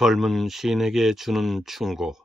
젊은 시인에게 주는 충고.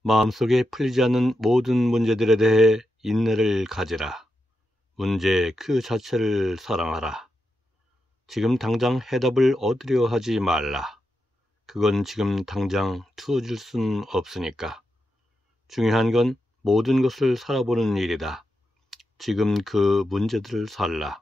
마음속에 풀리지 않는 모든 문제들에 대해 인내를 가지라. 문제 그 자체를 사랑하라. 지금 당장 해답을 얻으려 하지 말라. 그건 지금 당장 투어줄 순 없으니까. 중요한 건 모든 것을 살아보는 일이다. 지금 그 문제들을 살라.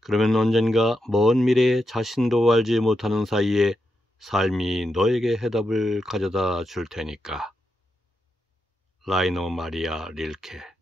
그러면 언젠가 먼 미래에 자신도 알지 못하는 사이에 삶이 너에게 해답을 가져다 줄 테니까. 라이노 마리아 릴케